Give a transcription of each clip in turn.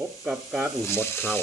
พบกับการอุ่นหมดเข่า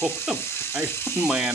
พบกับไอรอนแมน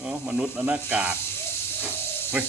อ๋อมนุษย์หน้ากากเฮ้ย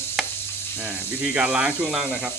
อ่าวิธีการล้างช่วงล่างนะครับ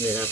นี่ครับ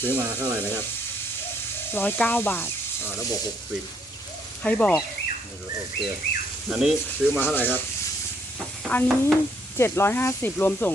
ซื้อมาเท่าไหร่นะครับร้อยเก้าบาท อ่า แล้วบอกหกสิบใครบอก โอเค อันนี้ซื้อมาเท่าไหร่ครับ อันนี้เจ็ดร้อยห้าสิบรวมส่ง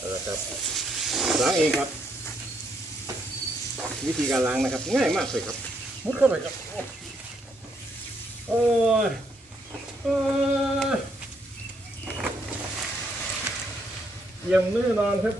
เออครับล้างเองครับ วิธีการล้างนะครับ ง่ายมากเลยครับ มุดเข้าไปครับโอ้ยโอ้ยเยี่ยมแน่นอนครับ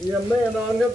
เยี่ยมแน่นอนครับ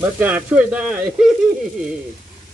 หน้ากากช่วยได้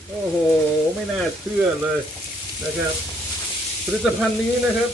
โอ้โห ไม่น่าเชื่อเลยนะครับ ผลิตภัณฑ์นี้นะครับ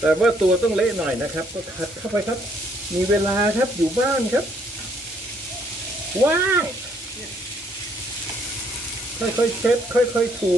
แต่ว่าตัวต้องเละหน่อยนะครับ ก็ขัดเข้าไปครับ มีเวลาครับอยู่บ้านครับ ว้าวค่อยๆเช็ดค่อย ๆ ถู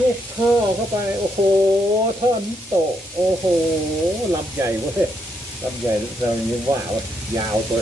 ลูกท่อเข้าไป โอ้โห ท่อนี้โต โอ้โหลำใหญ่เว้ยลำใหญ่เรายังว่าว่ายาวตัว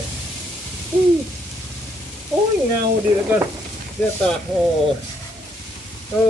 อุ้ เงาดีแล้วก็เลือตาโอ้โอ้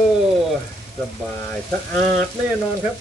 สบายสะอาดแน่นอนครับ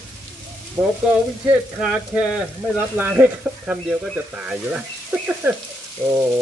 บอกอวิเชษคาแคร์ไม่รับลางให้ครับคำเดียวก็จะตายอยู่แล้วโอ้โห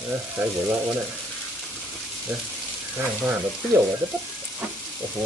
เอ้ยใครหัวเราะวะเนี่ยเอ้ยข้างบ้านเราเปรี้ยวอะจะปั๊บโอ้โห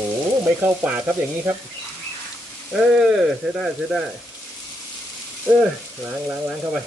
ไม่เข้าปากครับอย่างนี้ครับ เออใช้ได้ใช้ได้ เออล้างล้างล้างเข้าไป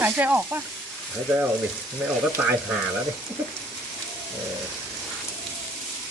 หายใจออกปะ หายใจออกดิไม่ออกก็ตายห่าแล้วดิเออ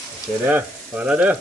โอเคเด้อพอแล้วเด้อ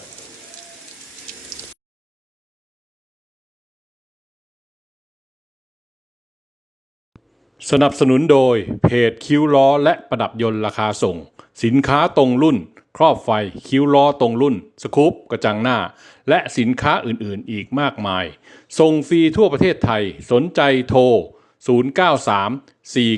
สนับสนุนโดยเพจคิ้วล้อและประดับยนต์ราคาส่ง สินค้าตรงรุ่น ครอบไฟคิ้วล้อตรงรุ่นสกู๊ปกระจังหน้า และสินค้าอื่นๆอีกมากมาย ส่งฟรีทั่วประเทศไทยสนใจโทร 093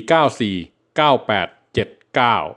494 9879